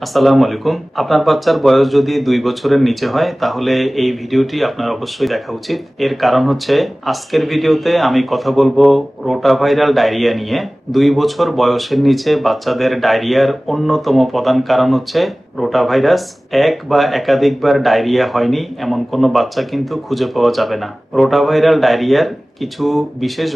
আসসালামু আলাইকুম। আপনার বাচ্চার বয়স যদি দুই বছরের নিচে হয়, তাহলে এই ভিডিওটি আপনার অবশ্যই দেখা উচিত। এর কারণ হচ্ছে, আজকের ভিডিওতে আমি কথা বলব রোটাভাইরাল ডায়রিয়া নিয়ে। দুই বছর বয়সের নিচে বাচ্চাদের ডায়রিয়ার অন্যতম প্রধান কারণ হচ্ছে রোটাভাইরাস এক বা একাধিকবার ডায়রিয়া হয়নি, এমন কোনো বাচ্চা কিন্তু খুঁজে পাওয়া যাবে না। রোটাভাইরাল ডায়রিয়ার কিছু বিশেষ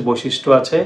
বৈশিষ্ট্য আছে,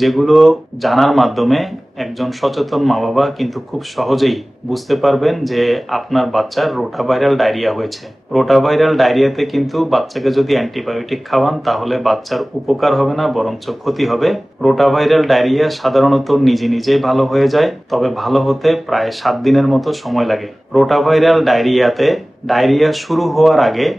যেগুলো জানার মাধ্যমে একজন সচেতন মা বাবা কিন্তু খুব সহজেই বুঝতে পারবেন যে আপনার বাচ্চার রোটাভাইরাল ডায়রিয়া হয়েছে। রোটাভাইরাল ডায়রিয়াতে কিন্তু বাচ্চাকে যদি অ্যান্টিবায়োটিক খাওয়ান, তাহলে বাচ্চার উপকার হবে না, বরঞ্চ ক্ষতি হবে। রোটাভাইরাল ডায়রিয়া সাধারণত নিজে নিজেই ভালো হয়ে যায়, তবে ভালো হতে প্রায় সাত দিনের মতো সময় লাগে। রোটাভাইরাল ডায়রিয়াতে ডায়রিয়া শুরু হওয়ার আগে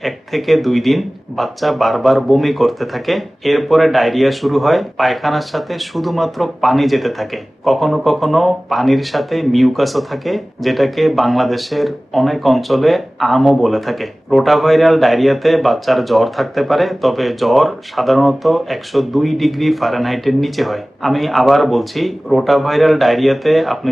এক থেকে দুই দিন বাচ্চা বারবার বমি করতে থাকে, এরপরে ডায়রিয়া শুরু হয়, পায়খানার সাথে শুধুমাত্র পানি যেতে থাকে। কখনো কখনো পানির সাথে মিউকাসও থাকে, যেটাকে বাংলাদেশের অনেক অঞ্চলে আমও বলে থাকে। রোটাভাইরাল ডায়রিয়াতে বাচ্চার জ্বর থাকতে পারে, তবে জ্বর সাধারণত একশো দুই ডিগ্রি ফারেনহাইটের নিচে হয়। আমি আবার বলছি, রোটাভাইরাল ডায়রিয়াতে আপনি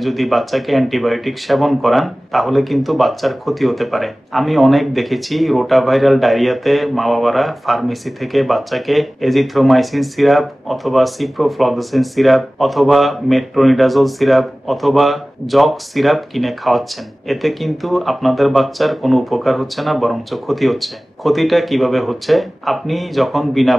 যদি বাচ্চাকে অ্যান্টিবায়োটিক সেবন করান, তাহলে কিন্তু বাচ্চার ক্ষতি হতে পারে। আমি অনেক দেখেছি রোটাভাইরাল ডায়রিয়াতে মা বাবারা ফার্মেসি থেকে বাচ্চাকে এজিথ্রোমাইসিন সিরাপ অথবা সিপ্রোফ্লক্সিন সিরাপ অথবা মেট্রোনিডাজল সিরাপ অথবা জক সিরাপ কিনে খাওয়াচ্ছেন। এতে কিন্তু আপনাদের বাচ্চার কোনো উপকার হচ্ছে না, বরঞ্চ ক্ষতি হচ্ছে। ক্ষতিটা কীভাবে হচ্ছে? আপনি যখন বিনা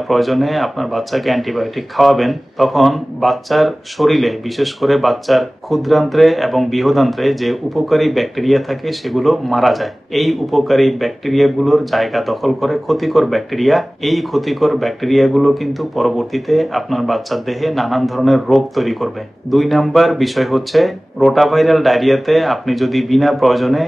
প্রয়োজনে আপনার বাচ্চাকে অ্যান্টিবায়োটিক খাওয়াবেন, তখন বাচ্চার শরীরে, বিশেষ করে বাচ্চার ক্ষুদ্রান্ত্রে এবং বৃহদান্ত্রে যে উপকারী ব্যাকটেরিয়া থাকে, সেগুলো মারা যায়। এই উপকারী ব্যাকটেরিয়াগুলোর জায়গা দখল করে ক্ষতিকর ব্যাকটেরিয়া এই ক্ষতিকর ব্যাকটেরিয়াগুলো কিন্তু পরবর্তীতে আপনার বাচ্চার দেহে নানান ধরনের রোগ তৈরি করবে। দুই নাম্বার বিষয় হচ্ছে, রোটাভাইরাল ডায়রিয়াতে আপনি যদি বিনা প্রয়োজনে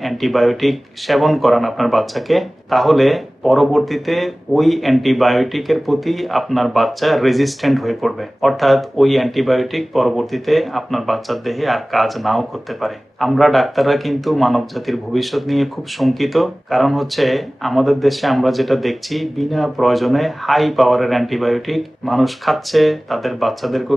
অ্যান্টিবায়োটিক সেবন করান আপনার বাচ্চাকে, তাহলে পরবর্তীতে ওই অ্যান্টিবায়োটিকের প্রতি আপনার বাচ্চা রেজিস্ট্যান্ট হয়ে পড়বে। অর্থাৎ ওই অ্যান্টিবায়োটিক পরবর্তীতে আপনার বাচ্চার দেহে আর কাজ নাও করতে পারে। আমরা ডাক্তাররা কিন্তু মানব জাতির ভবিষ্যৎ নিয়ে খুব শঙ্কিত। কারণ হচ্ছে, আমাদের দেশে আমরা যেটা দেখছি বিনা প্রয়োজনে হাই পাওয়ারের অ্যান্টিবায়োটিক মানুষ খাচ্ছে, তাদের বাচ্চাদেরকেও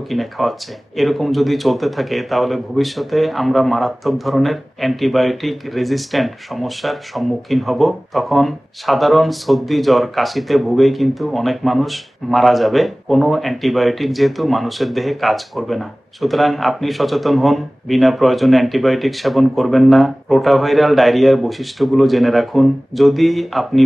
কিনে খাওয়াচ্ছে। এরকম যদি চলতে থাকে, তাহলে ভবিষ্যতে আমরা মারাত্মক ধরনের অ্যান্টিবায়োটিক রেজিস্ট্যান্ট সমস্যার সম্মুখীন হব। তখন সাধারণ সর্দি, জ্বর, কাশিতে ভুগেই কিন্তু অনেক মানুষ মারা যাবে। কোনো অ্যান্টিবায়োটিক যেহেতু মানুষের দেহে কাজ করবে না। সুতরাং আপনি সচেতন হন, বিনা প্রয়োজনে অ্যান্টিবায়োটিক সেবন করবেন না। রোটাভাইরাল ডায়রিয়ার বৈশিষ্ট্যগুলো জেনে রাখুন। যদি আপনি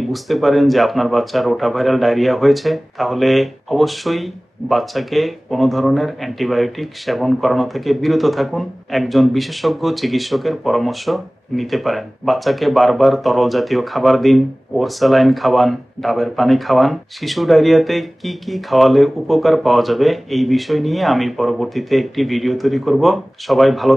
বুঝতে পারেন যে আপনার বাচ্চা রোটাভাইরাল ডায়রিয়া হয়েছে, তাহলে অবশ্যই বাচ্চাকে কোনো ধরনের অ্যান্টিবায়োটিক সেবন করানো থেকে বিরত থাকুন। একজন বিশেষজ্ঞ চিকিৎসকের পরামর্শ নিতে পারেন। বাচ্চাকে বারবার তরল জাতীয় খাবার দিন, ওরসালাইন খাওয়ান, ডাবের পানি খাওয়ান। শিশু ডায়রিয়াতে কি কি খাওয়ালে উপকার পাওয়া যাবে এই বিষয় নিয়ে আমি পরবর্তীতে একটি ভিডিও তৈরি করব। সবাই ভালো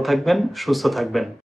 থাকবেন, সুস্থ থাকবেন।